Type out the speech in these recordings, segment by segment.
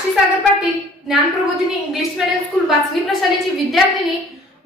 साक्षी Sagar Patil Dnyan Prabodhini English medium school वाचनी प्रशालेची विद्यार्थिनी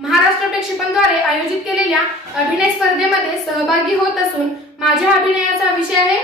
महाराष्ट्र प्रेक्षकांद्वारे आयोजित केलेल्या अभिनय स्पर्धेमध्ये सहभागी होत असून माझ्या अभिनयाचा विषय आहे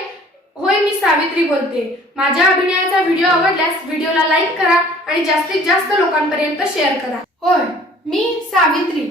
होय मी सावित्री बोलते. माझ्या अभिनयाचा व्हिडिओ आवडल्यास व्हिडिओला लाईक करा आणि जास्तीत जास्त लोकांपर्यंत शेअर करा. होय मी सावित्री.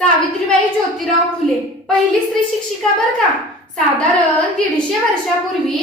सावित्रीबाई ज्योतिराव फुले पहिली स्त्री शिक्षिका बर का? साधारण दीडशे वर्षापूर्वी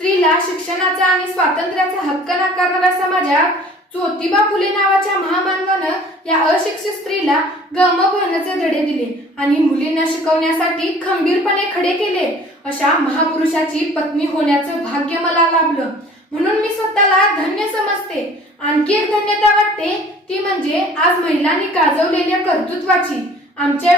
स्त्रीला शिक्षणाचा आणि स्वातंत्र्याचा हक्क नाकारणाऱ्या समाजात ज्योतिबा फुले नावाच्या महामानवानं या अशिक्षित स्त्रीला गम भरण्याचे धडे दिले आणि मुलींना शिकवण्यासाठी खंबीरपणे खडे केले. अशा महापुरुषाची पत्नी होण्याचं भाग्य मला लाभलं. म्हणून मी स्वतःला धन्य समजते. आणखी एक धन्यता वाटते ती म्हणजे आज महिलांनी गाजवलेल्या कर्तृत्वाची. आमच्या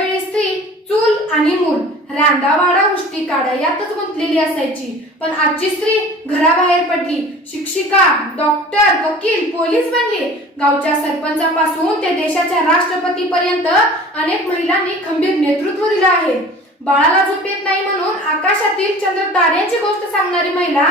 वेळी स्त्री चूल आणि मूल. रांदावाडा उष्टी काढा यातच गुंतलेली असायची. पण आजची स्त्री घराबाहेर पडली. शिक्षिका डॉक्टर वकील पोलीस बनले. गावच्या सरपंचापासून ते देशाच्या राष्ट्रपती पर्यंत अनेक महिलांनी खंबीर नेतृत्व दिलं आहे. बाळाला झोप येत नाही म्हणून आकाशातील चंद्र ताऱ्यांची गोष्ट सांगणारी महिला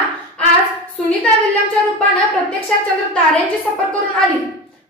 आज सुनीता विल्यमच्या रूपानं प्रत्यक्षात चंद्र ताऱ्यांची सफर करून आली.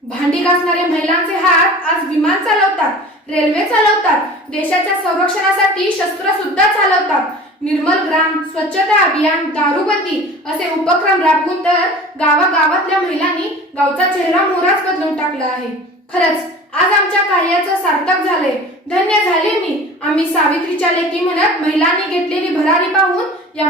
भांडी घासणारे महिलांचे हात आज विमान चालवतात. रेल्वे चालवतात. देशाच्या संरक्षणासाठी शस्त्र सुद्धा चालवतात. निर्मल ग्राम स्वच्छता अभियान दारूबंदी असे उपक्रम राबवून तर गावागावातल्या महिलांनी गावचा चेहरा मोहराच बदलून टाकला आहे. खरंच आज आमच्या कार्याचं सार्थक झालंय. धन्य झाले मी. आम्ही सावित्रीच्या लेखी म्हणत महिलांनी घेतलेली भरारी पाहून या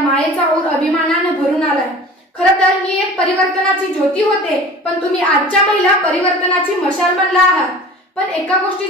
मायेचा ओर अभिमानानं भरून आलाय. खर तर मी एक परिवर्तनाची ज्योती होते पण तुम्ही आजच्या महिला परिवर्तनाची मशाल बनला आहात. पण एका गोष्टी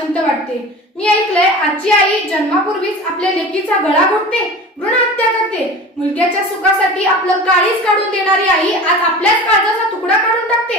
खंत वाटते. मी ऐकलंय आजची आई जन्मापूर्वीच आपल्या लेकीचा गळा घोटते भ्रूण हत्या करते. मुलग्याच्या सुखासाठी आपलं काळीच काढून देणारी आई आज आपल्याच काळजाचा तुकडा काढून टाकते.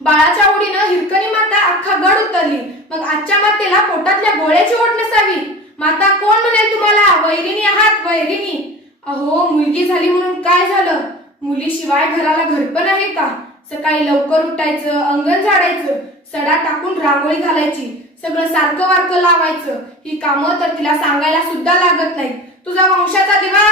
बाळाच्या ओढीनं हिरकणी माता अख्खा गड उतरली. मग आजच्या मातेला पोटातल्या गोळ्याची ओढ नसावी. माता कोण म्हणेल तुम्हाला? वैरिणी आहात वैरिणी. अहो मुलगी झाली म्हणून काय झालं? मुलीशिवाय घराला घरपण आहे का? सकाळी लवकर उठायचं अंगण झाडायचं सडा टाकून रांगोळी घालायची सगळं सारखं वारकं लावायचं. ही कामं तर तिला सांगायला सुद्धा लागत नाही तुझा वंशाचा दिवा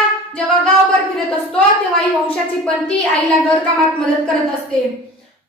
जेव्हा गावभर फिरत असतो तेव्हा ही वंशाची पंथी आईला घरकामात मदत करत असते.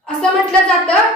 असं म्हटलं जातं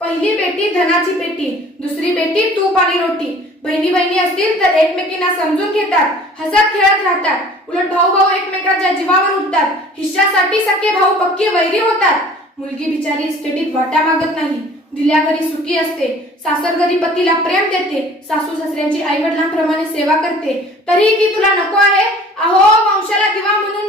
पहिली बेटी धनाची बेटी दुसरी बेटी तूप आणि रोटी. बहिणी बहिणी असतील तर एकमेकींना समजून घेतात हसत खेळत राहतात. उलट भाऊ भाऊ एकमेकांच्या जीवावर उठतात. हिश्यासाठी सख्खे भाऊ पक्के वैरी होतात. मुलगी बिचारी स्टडीत वाटा मागत नाही. दिल्या घरी सुखी असते. सासर घरी पतीला प्रेम देते. सासू सासऱ्यांची आई वडिलांप्रमाणे सेवा करते. तरीही ती तुला नको आहे? अहो वंशाला दिवा म्हणून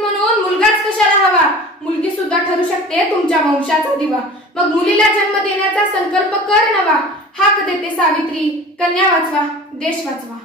म्हणून मुलगाच कशाला हवा? मुलगी सुद्धा ठरू शकते तुमच्या वंशाचा दिवा. मग मुलीला जन्म देण्याचा संकल्प कर नवा. हाक देते सावित्री. कन्या वाचवा देश वाचवा.